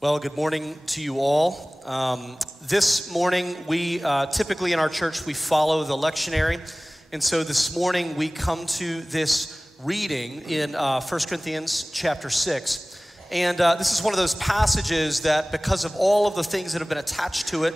Well, good morning to you all. Um, this morning, we uh, typically in our church we follow the lectionary, and so this morning we come to this reading in uh, 1 Corinthians chapter six, and uh, this is one of those passages that, because of all of the things that have been attached to it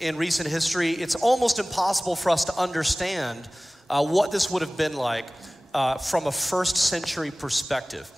in recent history, it's almost impossible for us to understand uh, what this would have been like uh, from a first century perspective.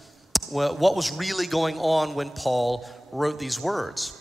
What was really going on when Paul wrote these words.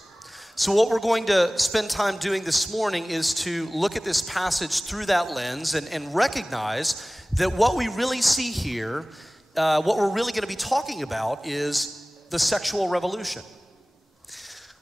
So, what we're going to spend time doing this morning is to look at this passage through that lens and, and recognize that what we really see here, uh, what we're really going to be talking about, is the sexual revolution.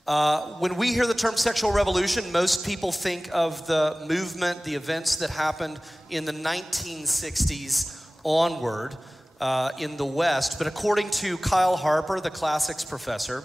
Uh, when we hear the term sexual revolution, most people think of the movement, the events that happened in the 1960s onward uh, in the West. But according to Kyle Harper, the classics professor,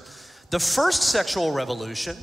the first sexual revolution,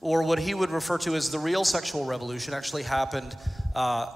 or what he would refer to as the real sexual revolution, actually happened uh,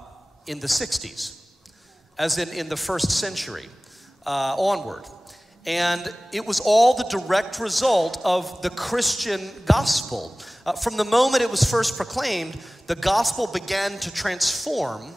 in the 60s, as in in the first century uh, onward. And it was all the direct result of the Christian gospel. Uh, from the moment it was first proclaimed, the gospel began to transform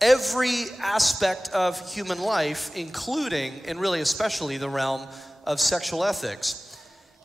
every aspect of human life, including and really especially the realm of sexual ethics.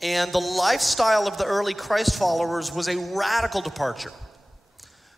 And the lifestyle of the early Christ followers was a radical departure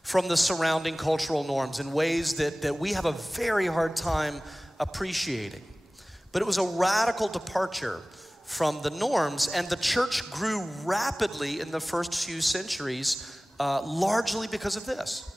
from the surrounding cultural norms in ways that, that we have a very hard time appreciating. But it was a radical departure from the norms, and the church grew rapidly in the first few centuries, uh, largely because of this.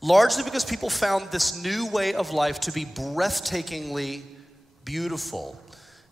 Largely because people found this new way of life to be breathtakingly beautiful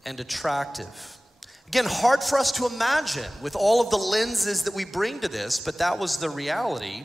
and attractive. Again, hard for us to imagine with all of the lenses that we bring to this, but that was the reality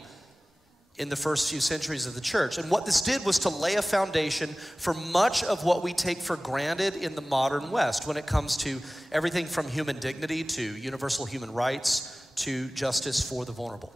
in the first few centuries of the church. And what this did was to lay a foundation for much of what we take for granted in the modern West when it comes to everything from human dignity to universal human rights to justice for the vulnerable.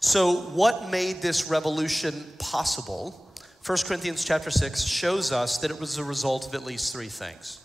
So, what made this revolution possible? 1 Corinthians chapter 6 shows us that it was a result of at least three things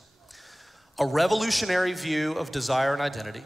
a revolutionary view of desire and identity,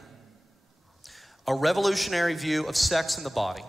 a revolutionary view of sex and the body,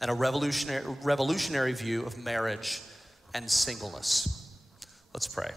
and a revolutionary, revolutionary view of marriage and singleness. Let's pray.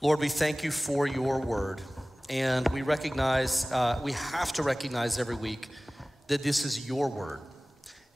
Lord, we thank you for your word. And we recognize, uh, we have to recognize every week that this is your word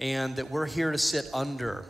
and that we're here to sit under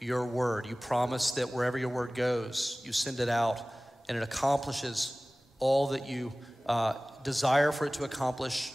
your word. You promise that wherever your word goes, you send it out and it accomplishes all that you uh, desire for it to accomplish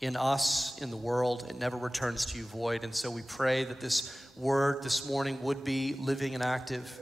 in us, in the world. It never returns to you void. And so we pray that this word this morning would be living and active,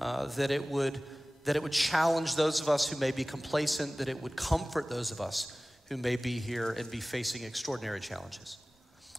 uh, that it would that it would challenge those of us who may be complacent, that it would comfort those of us who may be here and be facing extraordinary challenges.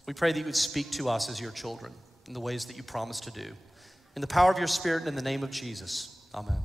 We pray that you would speak to us as your children in the ways that you promised to do. In the power of your Spirit and in the name of Jesus. Amen.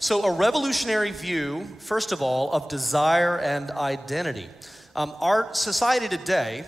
So, a revolutionary view, first of all, of desire and identity. Um, our society today,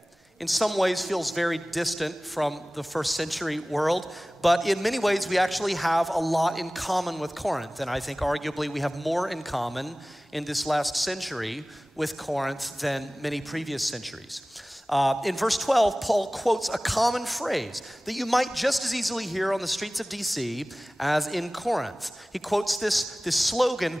in some ways, feels very distant from the first century world, but in many ways, we actually have a lot in common with Corinth. And I think arguably we have more in common in this last century with Corinth than many previous centuries. Uh, in verse 12, Paul quotes a common phrase that you might just as easily hear on the streets of DC as in Corinth. He quotes this, this slogan,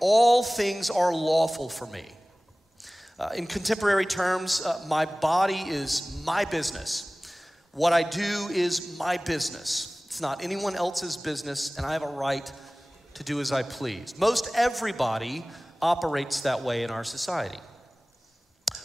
All things are lawful for me. Uh, in contemporary terms, uh, my body is my business. What I do is my business. It's not anyone else's business, and I have a right to do as I please. Most everybody operates that way in our society.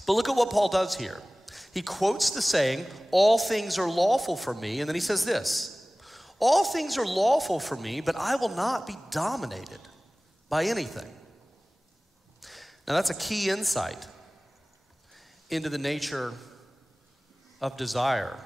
But look at what Paul does here he quotes the saying, All things are lawful for me. And then he says this All things are lawful for me, but I will not be dominated by anything. Now, that's a key insight into the nature of desire.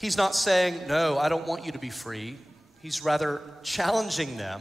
He's not saying, No, I don't want you to be free. He's rather challenging them.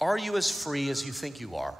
Are you as free as you think you are?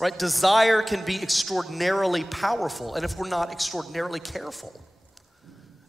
Right? Desire can be extraordinarily powerful, and if we're not extraordinarily careful,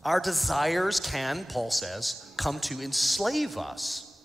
our desires can, Paul says, come to enslave us.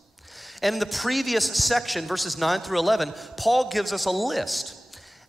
And in the previous section, verses 9 through 11, Paul gives us a list.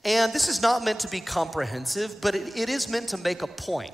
And this is not meant to be comprehensive, but it, it is meant to make a point.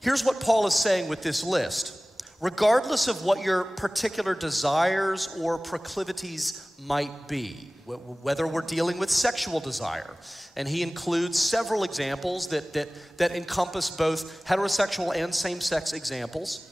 Here's what Paul is saying with this list regardless of what your particular desires or proclivities might be, whether we're dealing with sexual desire, and he includes several examples that, that, that encompass both heterosexual and same sex examples.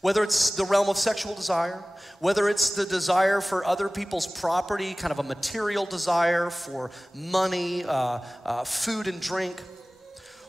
Whether it's the realm of sexual desire, whether it's the desire for other people's property, kind of a material desire for money, uh, uh, food and drink,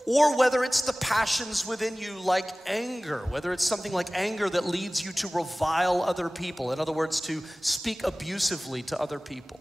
or whether it's the passions within you like anger, whether it's something like anger that leads you to revile other people, in other words, to speak abusively to other people.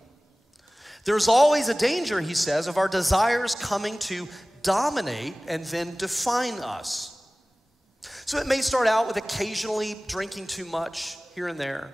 There's always a danger, he says, of our desires coming to dominate and then define us. So it may start out with occasionally drinking too much here and there,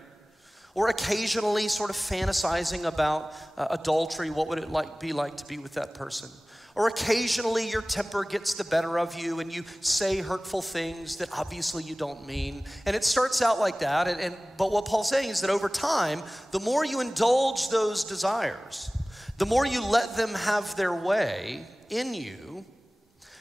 or occasionally sort of fantasizing about uh, adultery. What would it like be like to be with that person? Or occasionally your temper gets the better of you and you say hurtful things that obviously you don't mean. And it starts out like that. And, and, but what Paul's saying is that over time, the more you indulge those desires, the more you let them have their way in you,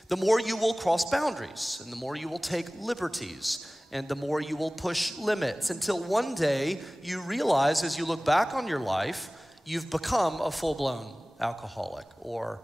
the more you will cross boundaries and the more you will take liberties and the more you will push limits until one day you realize as you look back on your life, you've become a full blown alcoholic or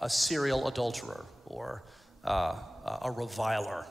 a serial adulterer or uh, a reviler,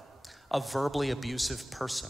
a verbally abusive person.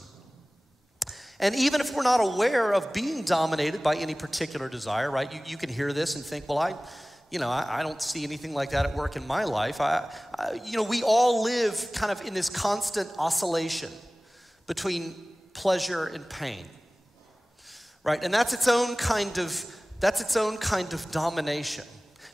And even if we're not aware of being dominated by any particular desire, right, you, you can hear this and think, well, I, you know, I, I, don't see anything like that at work in my life. I, I, you know, we all live kind of in this constant oscillation between pleasure and pain, right? And that's its own kind of that's its own kind of domination.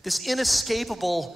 This inescapable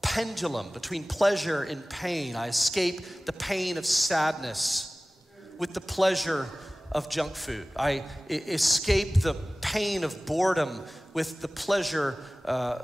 pendulum between pleasure and pain. I escape the pain of sadness with the pleasure of junk food. I escape the pain of boredom with the pleasure uh,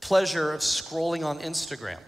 pleasure of scrolling on Instagram.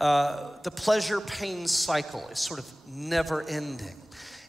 Uh, the pleasure pain cycle is sort of never ending.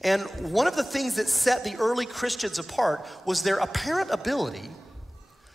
And one of the things that set the early Christians apart was their apparent ability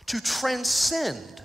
to transcend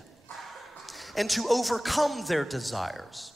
and to overcome their desires.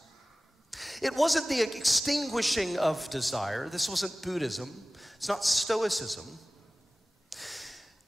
It wasn't the extinguishing of desire, this wasn't Buddhism, it's not Stoicism.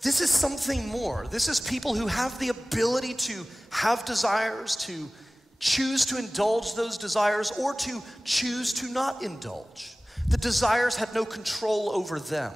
This is something more. This is people who have the ability to have desires, to choose to indulge those desires, or to choose to not indulge. The desires had no control over them,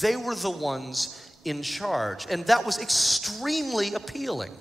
they were the ones in charge. And that was extremely appealing.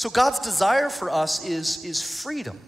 So, God's desire for us is, is freedom.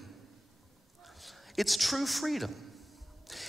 It's true freedom.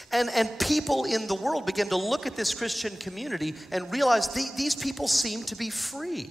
And, and people in the world begin to look at this Christian community and realize the, these people seem to be free.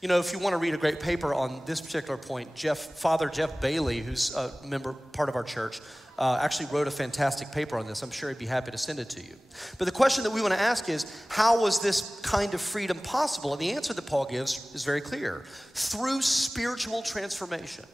You know, if you want to read a great paper on this particular point, Jeff, Father Jeff Bailey, who's a member, part of our church, uh, actually wrote a fantastic paper on this. I'm sure he'd be happy to send it to you. But the question that we want to ask is how was this kind of freedom possible? And the answer that Paul gives is very clear through spiritual transformation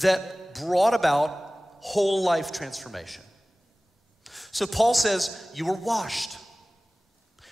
that brought about whole life transformation. So Paul says, You were washed,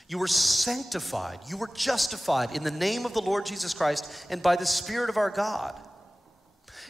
you were sanctified, you were justified in the name of the Lord Jesus Christ and by the Spirit of our God.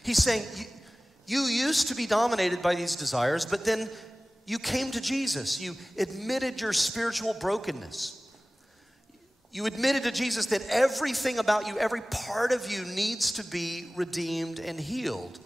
He's saying, You used to be dominated by these desires, but then you came to Jesus. You admitted your spiritual brokenness. You admitted to Jesus that everything about you, every part of you needs to be redeemed and healed.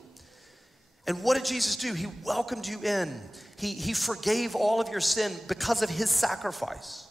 And what did Jesus do? He welcomed you in. He, he forgave all of your sin because of his sacrifice.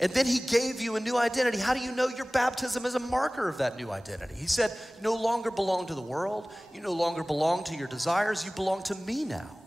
And then he gave you a new identity. How do you know your baptism is a marker of that new identity? He said, You no longer belong to the world. You no longer belong to your desires. You belong to me now.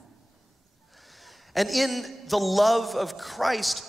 And in the love of Christ,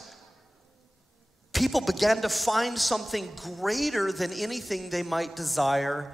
people began to find something greater than anything they might desire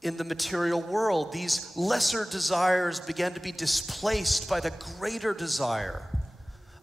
in the material world. These lesser desires began to be displaced by the greater desire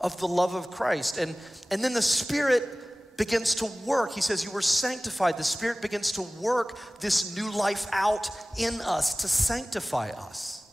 of the love of Christ. And, and then the Spirit begins to work. He says, You were sanctified. The Spirit begins to work this new life out in us to sanctify us.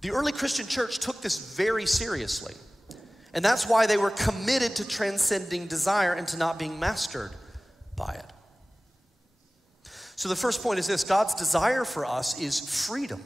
The early Christian church took this very seriously. And that's why they were committed to transcending desire and to not being mastered by it. So the first point is this God's desire for us is freedom,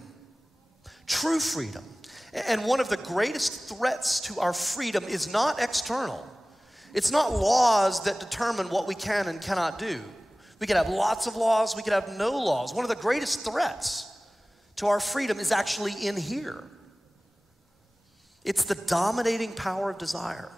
true freedom. And one of the greatest threats to our freedom is not external. It's not laws that determine what we can and cannot do. We could have lots of laws, we could have no laws. One of the greatest threats to our freedom is actually in here. It's the dominating power of desire.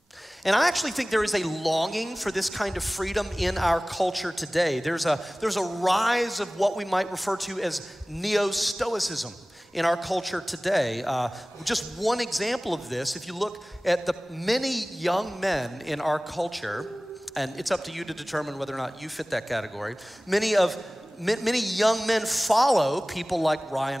And I actually think there is a longing for this kind of freedom in our culture today. There's a, there's a rise of what we might refer to as neo Stoicism in our culture today. Uh, just one example of this, if you look at the many young men in our culture, and it's up to you to determine whether or not you fit that category, many of many young men follow people like Ryan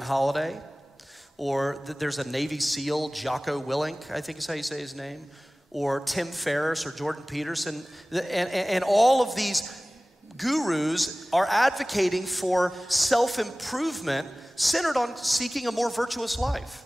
Holiday, or there's a Navy SEAL, Jocko Willink, I think is how you say his name, or Tim Ferriss or Jordan Peterson. And, and, and all of these gurus are advocating for self improvement centered on seeking a more virtuous life.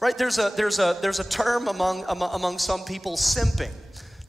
Right? There's a, there's a, there's a term among, among, some people simping.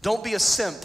Don't be a simp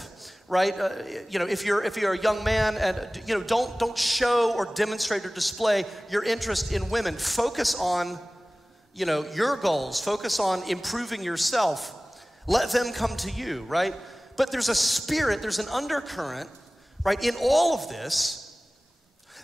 right? Uh, you know, if you're if you're a young man and you know, don't don't show or demonstrate or display your interest in women. Focus on you know, your goals. Focus on improving yourself. Let them come to you, right? But there's a spirit, there's an undercurrent, right, in all of this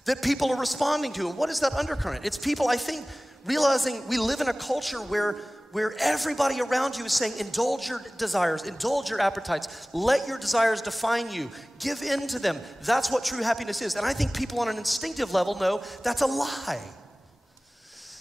that people are responding to. And what is that undercurrent? It's people, I think, realizing we live in a culture where where everybody around you is saying, indulge your desires, indulge your appetites, let your desires define you, give in to them. That's what true happiness is. And I think people on an instinctive level know that's a lie.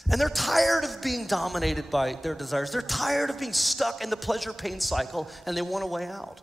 And they're tired of being dominated by their desires. They're tired of being stuck in the pleasure pain cycle and they want a way out.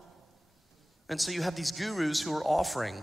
And so you have these gurus who are offering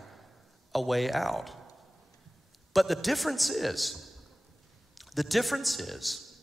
a way out. But the difference is, the difference is,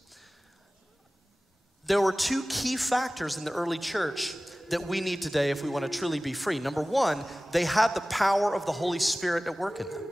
there were two key factors in the early church that we need today if we want to truly be free. Number one, they had the power of the Holy Spirit at work in them.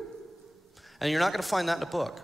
And you're not going to find that in a book.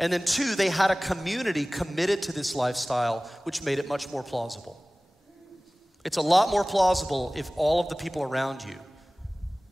And then two, they had a community committed to this lifestyle, which made it much more plausible. It's a lot more plausible if all of the people around you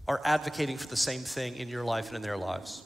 are advocating for the same thing in your life and in their lives.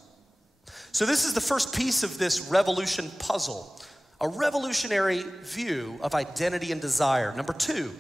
So, this is the first piece of this revolution puzzle a revolutionary view of identity and desire. Number two,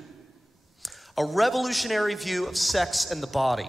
a revolutionary view of sex and the body.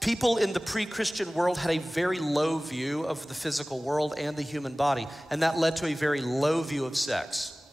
People in the pre Christian world had a very low view of the physical world and the human body, and that led to a very low view of sex.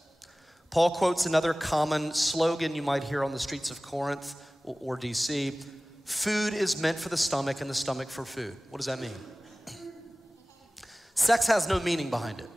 Paul quotes another common slogan you might hear on the streets of Corinth or DC food is meant for the stomach and the stomach for food. What does that mean? Sex has no meaning behind it.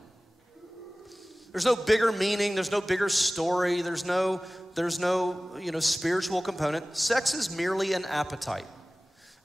There's no bigger meaning, there's no bigger story, there's no, there's no you know, spiritual component. Sex is merely an appetite.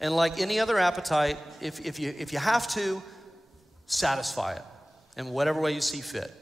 And like any other appetite, if, if, you, if you have to, satisfy it in whatever way you see fit.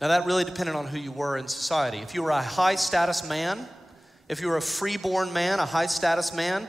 Now, that really depended on who you were in society. If you were a high status man, if you were a freeborn man, a high status man,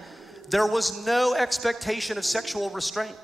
there was no expectation of sexual restraint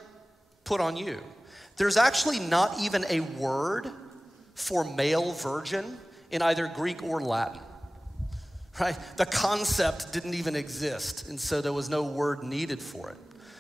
put on you. There's actually not even a word for male virgin in either Greek or Latin. Right? The concept didn't even exist, and so there was no word needed for it.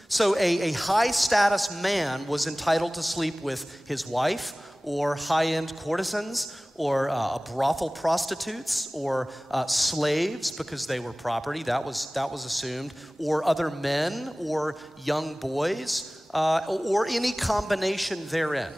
So, a, a high status man was entitled to sleep with his wife or high end courtesans or uh, brothel prostitutes or uh, slaves because they were property, that was, that was assumed, or other men or young boys uh, or any combination therein.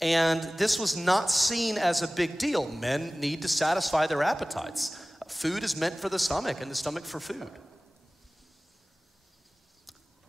And this was not seen as a big deal. Men need to satisfy their appetites. Food is meant for the stomach, and the stomach for food.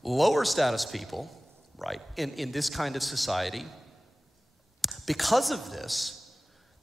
Lower status people, right, in, in this kind of society, because of this,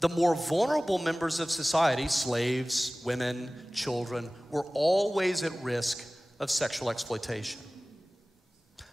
the more vulnerable members of society, slaves, women, children, were always at risk of sexual exploitation.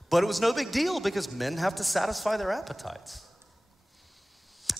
But it was no big deal because men have to satisfy their appetites.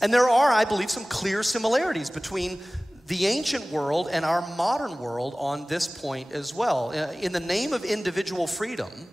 And there are, I believe, some clear similarities between the ancient world and our modern world on this point as well. Uh, in the name of individual freedom,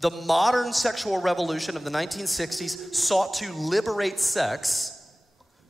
the modern sexual revolution of the 1960s sought to liberate sex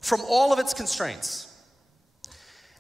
from all of its constraints.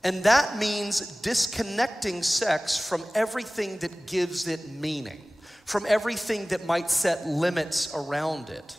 And that means disconnecting sex from everything that gives it meaning, from everything that might set limits around it.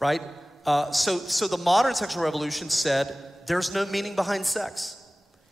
Right? Uh, so, so the modern sexual revolution said there's no meaning behind sex,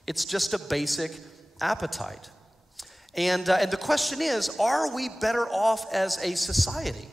it's just a basic appetite. And, uh, and the question is are we better off as a society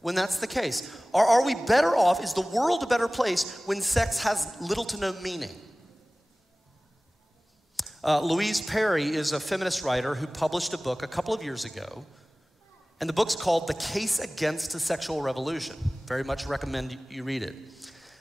when that's the case? Are, are we better off? Is the world a better place when sex has little to no meaning? Uh, Louise Perry is a feminist writer who published a book a couple of years ago, and the book's called The Case Against the Sexual Revolution. Very much recommend you read it.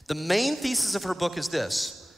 The main thesis of her book is this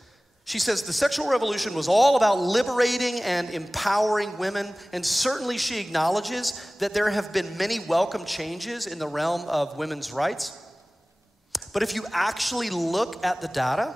she says the sexual revolution was all about liberating and empowering women, and certainly she acknowledges that there have been many welcome changes in the realm of women's rights. But if you actually look at the data,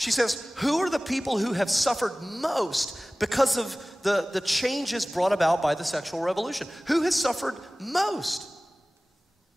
she says, Who are the people who have suffered most because of the, the changes brought about by the sexual revolution? Who has suffered most?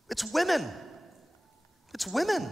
It's women. It's women.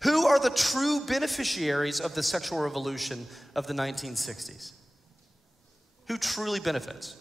Who are the true beneficiaries of the sexual revolution of the 1960s? Who truly benefits?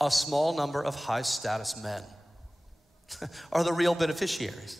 A small number of high status men are the real beneficiaries.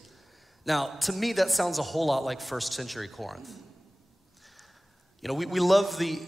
Now, to me, that sounds a whole lot like first century Corinth. You know, we, we love the,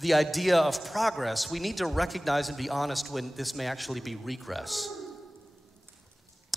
the idea of progress. We need to recognize and be honest when this may actually be regress.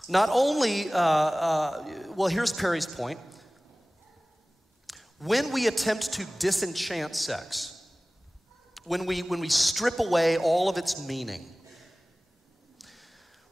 Not only, uh, uh, well, here's Perry's point. When we attempt to disenchant sex, when we, when we strip away all of its meaning,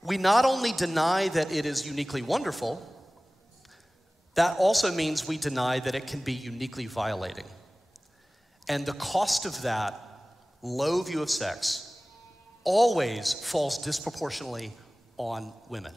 we not only deny that it is uniquely wonderful, that also means we deny that it can be uniquely violating. And the cost of that low view of sex always falls disproportionately on women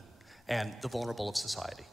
and the vulnerable of society.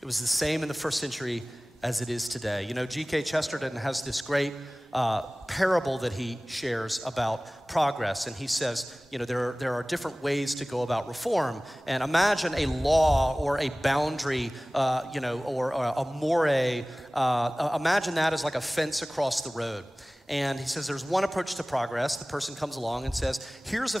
It was the same in the first century as it is today. You know, G.K. Chesterton has this great uh, parable that he shares about progress, and he says, you know, there are, there are different ways to go about reform. And imagine a law or a boundary, uh, you know, or, or a moray. Uh, imagine that as like a fence across the road. And he says, There's one approach to progress. The person comes along and says, Here's a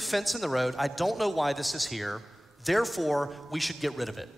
fence in the road. I don't know why this is here. Therefore, we should get rid of it.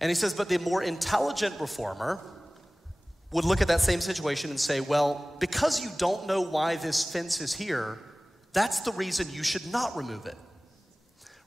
And he says, but the more intelligent reformer would look at that same situation and say, well, because you don't know why this fence is here, that's the reason you should not remove it.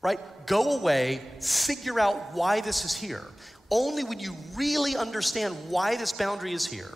Right? Go away, figure out why this is here. Only when you really understand why this boundary is here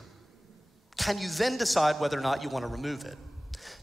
can you then decide whether or not you want to remove it.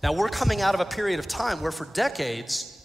Now, we're coming out of a period of time where for decades,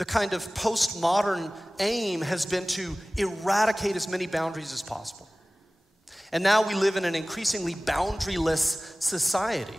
the kind of postmodern aim has been to eradicate as many boundaries as possible. And now we live in an increasingly boundaryless society.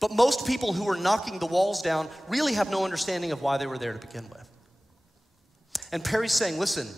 But most people who are knocking the walls down really have no understanding of why they were there to begin with. And Perry's saying, listen,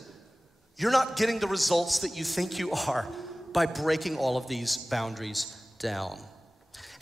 you're not getting the results that you think you are by breaking all of these boundaries down.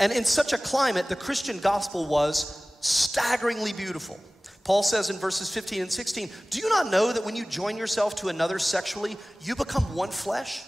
And in such a climate, the Christian gospel was staggeringly beautiful. Paul says in verses 15 and 16, Do you not know that when you join yourself to another sexually, you become one flesh?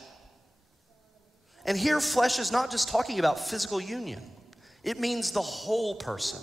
And here, flesh is not just talking about physical union, it means the whole person.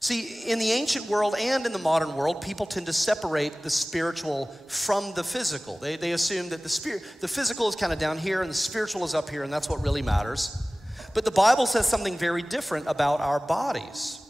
See, in the ancient world and in the modern world, people tend to separate the spiritual from the physical. They, they assume that the, spirit, the physical is kind of down here and the spiritual is up here, and that's what really matters. But the Bible says something very different about our bodies.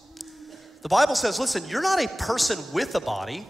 The Bible says, listen, you're not a person with a body.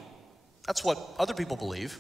That's what other people believe.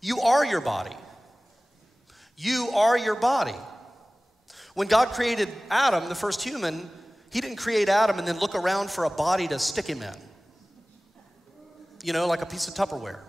You are your body. You are your body. When God created Adam, the first human, he didn't create Adam and then look around for a body to stick him in. You know, like a piece of Tupperware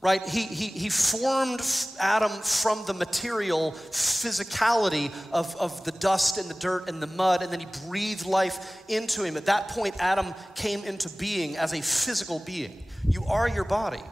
right? He, he, he formed Adam from the material physicality of, of the dust and the dirt and the mud, and then he breathed life into him. At that point, Adam came into being as a physical being. You are your body,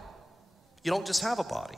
you don't just have a body.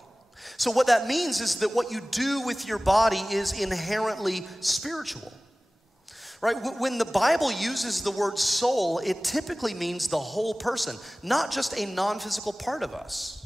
So, what that means is that what you do with your body is inherently spiritual. Right? When the Bible uses the word soul, it typically means the whole person, not just a non physical part of us.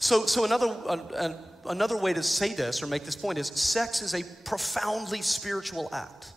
So, so another, uh, another way to say this or make this point is sex is a profoundly spiritual act.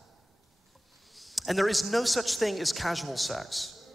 And there is no such thing as casual sex.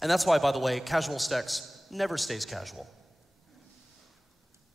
And that's why, by the way, casual sex never stays casual.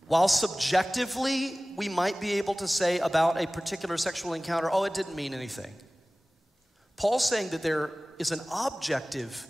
While subjectively we might be able to say about a particular sexual encounter, oh, it didn't mean anything. Paul's saying that there is an objective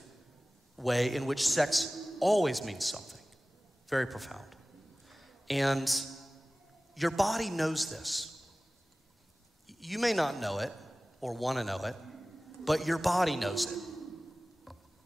way in which sex always means something very profound. And your body knows this. You may not know it or want to know it, but your body knows it.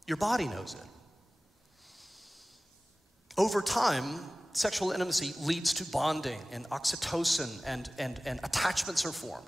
Your body knows it. Over time, sexual intimacy leads to bonding and oxytocin and, and, and attachments are formed.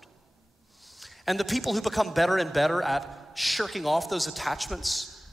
And the people who become better and better at shirking off those attachments,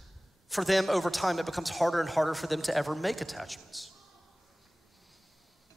for them over time, it becomes harder and harder for them to ever make attachments.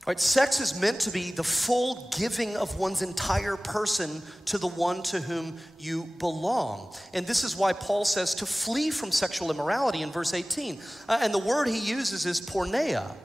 Right, sex is meant to be the full giving of one's entire person to the one to whom you belong. And this is why Paul says to flee from sexual immorality in verse 18. Uh, and the word he uses is porneia,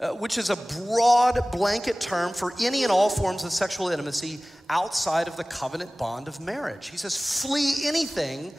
uh, which is a broad blanket term for any and all forms of sexual intimacy outside of the covenant bond of marriage. He says, flee anything,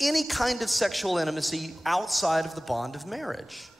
any kind of sexual intimacy outside of the bond of marriage.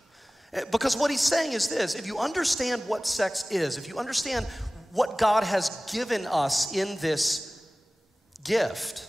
Eh, because what he's saying is this if you understand what sex is, if you understand what God has given us in this gift,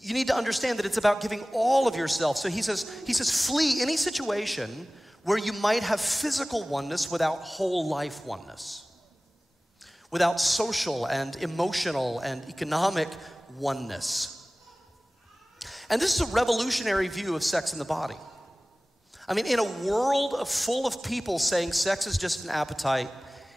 you need to understand that it's about giving all of yourself. So he says, he says, flee any situation where you might have physical oneness without whole life oneness, without social and emotional and economic oneness. And this is a revolutionary view of sex in the body. I mean, in a world full of people saying sex is just an appetite,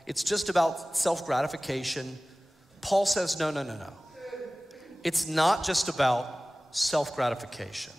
it's just about self gratification, Paul says, no, no, no, no. It's not just about self gratification,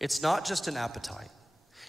it's not just an appetite,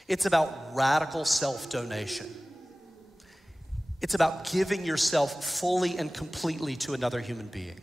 it's about radical self donation. It's about giving yourself fully and completely to another human being.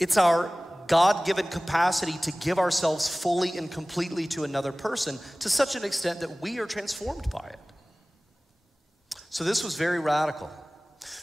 It's our God given capacity to give ourselves fully and completely to another person to such an extent that we are transformed by it. So, this was very radical.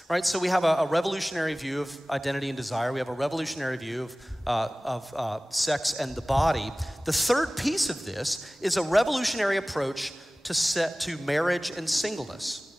Right, so we have a, a revolutionary view of identity and desire. We have a revolutionary view of, uh, of uh, sex and the body. The third piece of this is a revolutionary approach to set to marriage and singleness.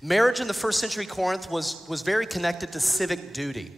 Marriage in the first century Corinth was, was very connected to civic duty.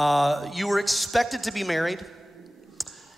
Uh, you were expected to be married,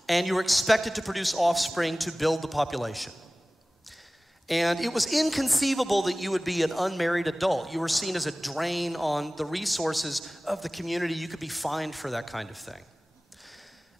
and you were expected to produce offspring to build the population. And it was inconceivable that you would be an unmarried adult. You were seen as a drain on the resources of the community. You could be fined for that kind of thing.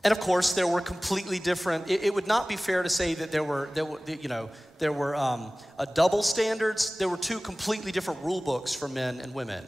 And of course, there were completely different. It, it would not be fair to say that there were, there were you know, there were um, double standards. There were two completely different rule books for men and women.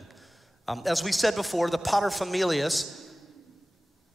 Um, as we said before, the paterfamilias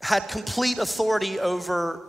had complete authority over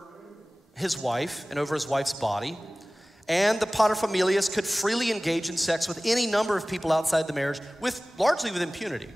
his wife and over his wife's body. And the paterfamilias could freely engage in sex with any number of people outside the marriage, with largely with impunity.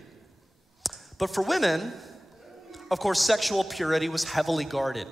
But for women, of course, sexual purity was heavily guarded.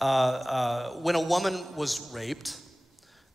Uh, uh, when a woman was raped,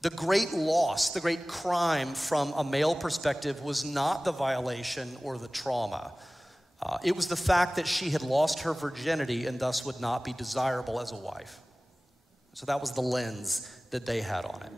the great loss, the great crime from a male perspective was not the violation or the trauma. Uh, it was the fact that she had lost her virginity and thus would not be desirable as a wife. So that was the lens that they had on it.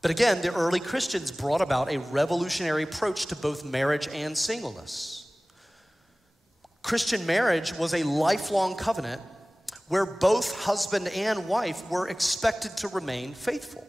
But again, the early Christians brought about a revolutionary approach to both marriage and singleness. Christian marriage was a lifelong covenant where both husband and wife were expected to remain faithful.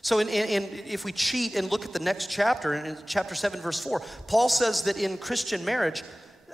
So, in, in, in, if we cheat and look at the next chapter, in chapter 7, verse 4, Paul says that in Christian marriage,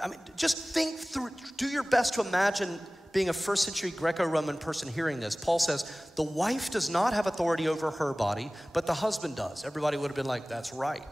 I mean, just think through, do your best to imagine being a first century Greco Roman person hearing this. Paul says, the wife does not have authority over her body, but the husband does. Everybody would have been like, that's right.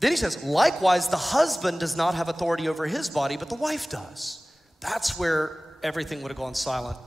then he says, likewise, the husband does not have authority over his body, but the wife does. That's where everything would have gone silent.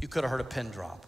You could have heard a pin drop.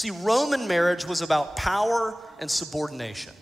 See, Roman marriage was about power and subordination.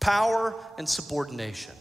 Power and subordination.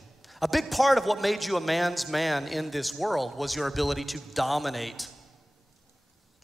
A big part of what made you a man's man in this world was your ability to dominate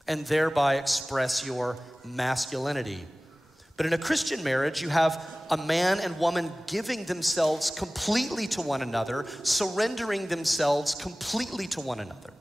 and thereby express your masculinity. But in a Christian marriage, you have a man and woman giving themselves completely to one another, surrendering themselves completely to one another.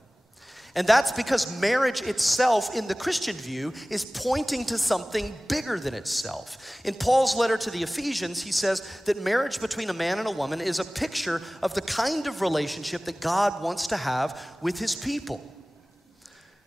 And that's because marriage itself, in the Christian view, is pointing to something bigger than itself. In Paul's letter to the Ephesians, he says that marriage between a man and a woman is a picture of the kind of relationship that God wants to have with his people.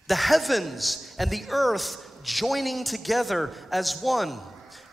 The heavens and the earth joining together as one,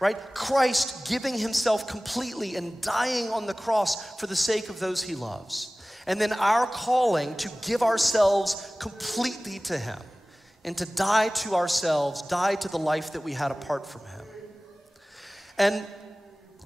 right? Christ giving himself completely and dying on the cross for the sake of those he loves. And then our calling to give ourselves completely to Him and to die to ourselves, die to the life that we had apart from Him. And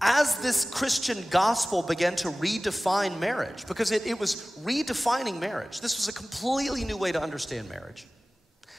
as this Christian gospel began to redefine marriage, because it, it was redefining marriage, this was a completely new way to understand marriage.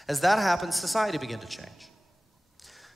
As that happened, society began to change.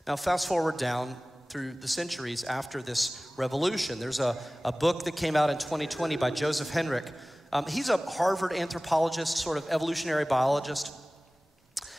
Now, fast forward down through the centuries after this revolution. There's a, a book that came out in 2020 by Joseph Henrich um, he's a Harvard anthropologist, sort of evolutionary biologist.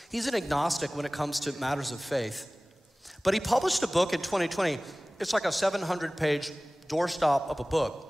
He's an agnostic when it comes to matters of faith. But he published a book in 2020. It's like a 700 page doorstop of a book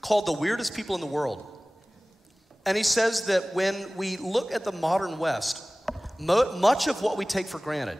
called The Weirdest People in the World. And he says that when we look at the modern West, mo- much of what we take for granted,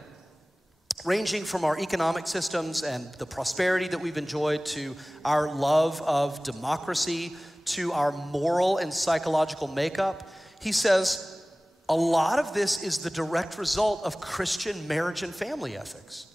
ranging from our economic systems and the prosperity that we've enjoyed to our love of democracy to our moral and psychological makeup, he says a lot of this is the direct result of Christian marriage and family ethics.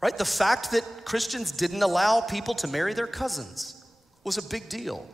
Right? The fact that Christians didn't allow people to marry their cousins was a big deal.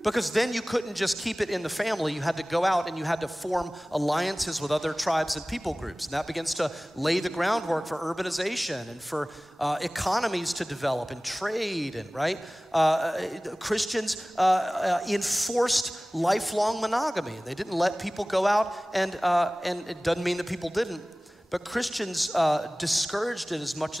Because then you couldn't just keep it in the family. You had to go out and you had to form alliances with other tribes and people groups. And that begins to lay the groundwork for urbanization and for uh, economies to develop and trade and, right? Uh, uh Christians uh, uh, enforced lifelong monogamy. They didn't let people go out, and, uh, and it doesn't mean that people didn't, but Christians discouraged it as much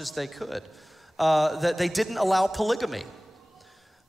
as they could. that they didn't allow polygamy.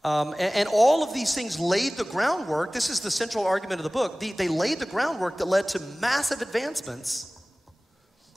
Um, and, and, all of these things laid the groundwork. This is the central argument of the book. The, they laid the groundwork that led to massive advancements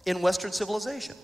in Western civilization.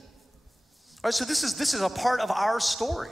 All right, so this is, this is a part of our story.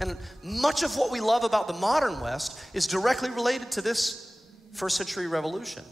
And much of what we love about the modern West is directly related to this first century revolution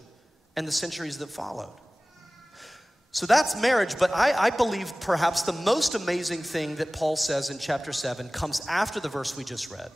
and the centuries that followed. So that's marriage, but I, I, believe perhaps the most amazing thing that Paul says in chapter 7 comes after the verse we just read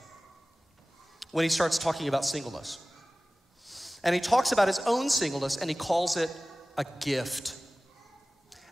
when he starts talking about singleness. And he talks about his own singleness and he calls it a gift.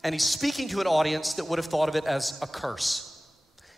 And he's speaking to an audience that would have thought of it as a curse.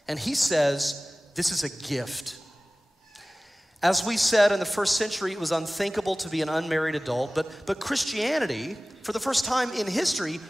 And he says, This is a gift. As we said in the first century, it was unthinkable to be an unmarried adult, but, but Christianity, for the first time in history,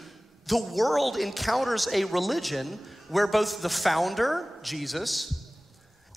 the world encounters a religion where both the founder, Jesus,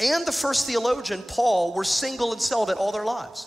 and the first theologian, Paul, were single and celibate all their lives.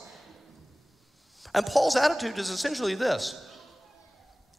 And Paul's attitude is essentially this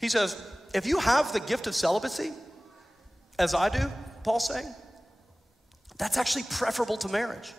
He says, if you have the gift of celibacy, as I do, Paul's saying, that's actually preferable to marriage.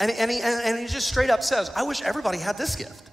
And, and, he, and he just straight up says, I wish everybody had this gift.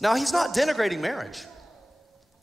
Now, he's not denigrating marriage.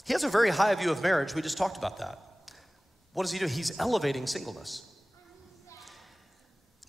He has a very high view of marriage. We just talked about that. What does he do? He's elevating singleness.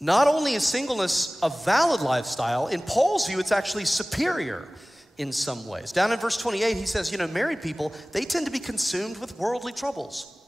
Not only is singleness a valid lifestyle, in Paul's view, it's actually superior in some ways. Down in verse 28, he says, You know, married people, they tend to be consumed with worldly troubles.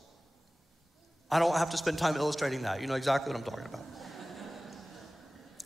I don't have to spend time illustrating that. You know exactly what I'm talking about.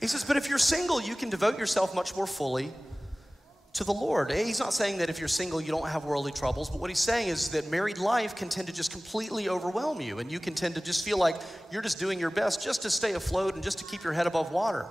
He says, But if you're single, you can devote yourself much more fully to the Lord. He's not saying that if you're single, you don't have worldly troubles, but what he's saying is that married life can tend to just completely overwhelm you, and you can tend to just feel like you're just doing your best just to stay afloat and just to keep your head above water.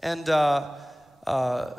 And, uh, uh,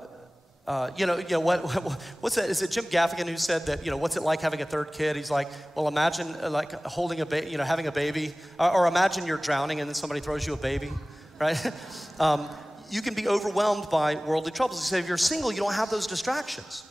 uh, you know, you know what, what, what's that? Is it Jim Gaffigan who said that? You know, what's it like having a third kid? He's like, well, imagine uh, like holding a baby, you know, having a baby, or, or, imagine you're drowning and then somebody throws you a baby, right? um, you can be overwhelmed by worldly troubles. He said, if you're single, you don't have those distractions.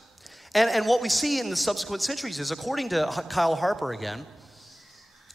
And, and what we see in the subsequent centuries is, according to Kyle Harper again,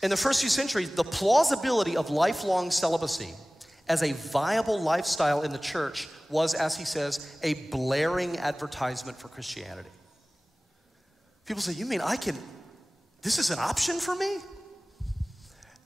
in the first few centuries, the plausibility of lifelong celibacy as a viable lifestyle in the church was, as he says, a blaring advertisement for Christianity. People say, You mean I can, This is an option for me?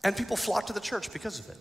And people flock to the church because of it.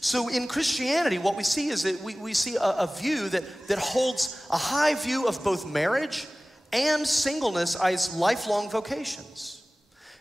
So in Christianity, what we see is that we, we see a, a view that, that holds a high view of both marriage and singleness as lifelong vocations.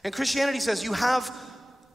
And Christianity says you have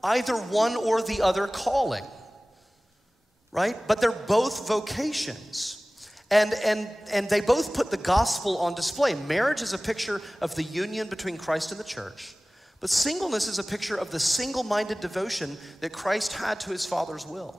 either one or the other calling, right? But they're both vocations. And, and, and they both put the gospel on display. Marriage is a picture of the union between Christ and the church, but singleness is a picture of the single minded devotion that Christ had to his Father's will.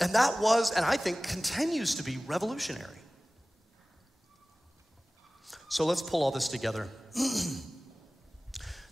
And that was, and I think continues to be revolutionary. So let's pull all this together.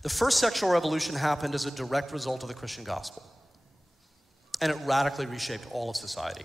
the first sexual revolution happened as a direct result of the Christian gospel, and it radically reshaped all of society.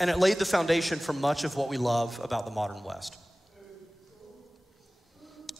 And it laid the foundation for much of what we love about the modern West.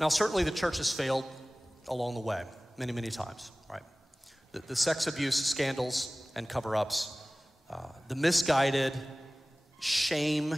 Now, certainly the church has failed along the way, many, many times, right? The, the sex abuse scandals and cover ups, uh, the misguided, shame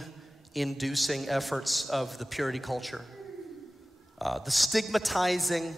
inducing efforts of the purity culture, uh, the stigmatizing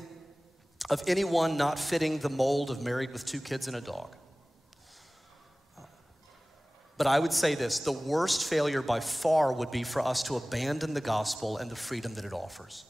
of anyone not fitting the mold of married with two kids and a dog. But I would say this the worst failure by far would be for us to abandon the gospel and the freedom that it offers.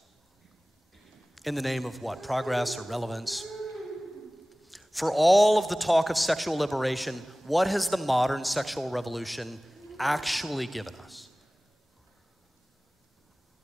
In the name of what? Progress or relevance? For all of the talk of sexual liberation, what has the modern sexual revolution actually given us?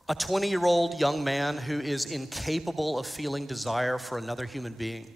A 20 year old young man who is incapable of feeling desire for another human being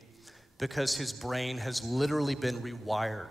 because his brain has literally been rewired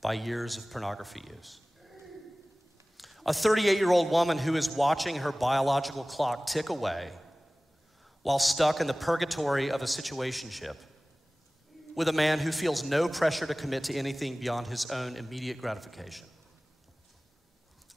by years of pornography use. A 38 year old woman who is watching her biological clock tick away while stuck in the purgatory of a situationship with a man who feels no pressure to commit to anything beyond his own immediate gratification.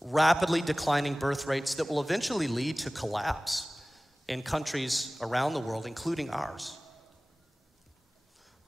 Rapidly declining birth rates that will eventually lead to collapse in countries around the world, including ours.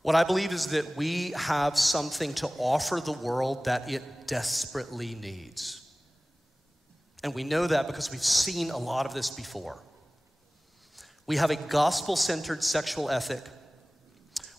What I believe is that we have something to offer the world that it desperately needs. And we know that because we've seen a lot of this before. We have a gospel centered sexual ethic.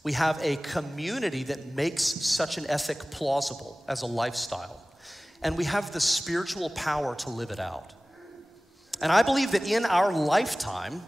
We have a community that makes such an ethic plausible as a lifestyle. And we have the spiritual power to live it out. And I believe that in our lifetime,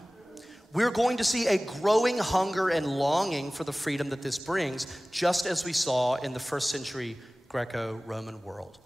we're going to see a growing hunger and longing for the freedom that this brings, just as we saw in the first century Greco Roman world.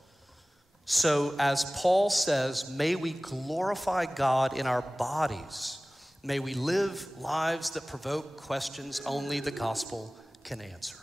So, as Paul says, may we glorify God in our bodies. May we live lives that provoke questions only the gospel can answer.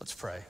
Let's pray.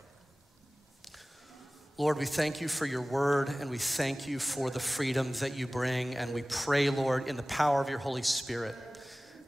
Lord, we thank you for your word and we thank you for the freedom that you bring. And we pray, Lord, in the power of your Holy Spirit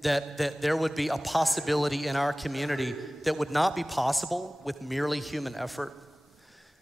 that, that there would be a possibility in our community that would not be possible with merely human effort,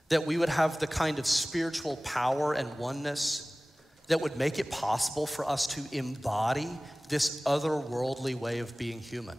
that we would have the kind of spiritual power and oneness that would make it possible for us to embody this otherworldly way of being human.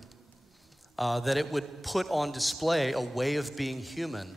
Uh, that it would put on display a way of being human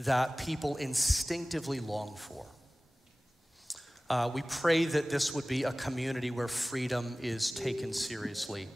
that people instinctively long for. Uh, we pray that this would be a community where freedom is taken seriously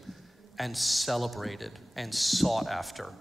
and celebrated and sought after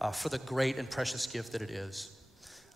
uh, for the great and precious gift that it is.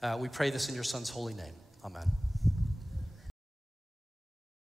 Uh, we pray this in your Son's holy name. Amen.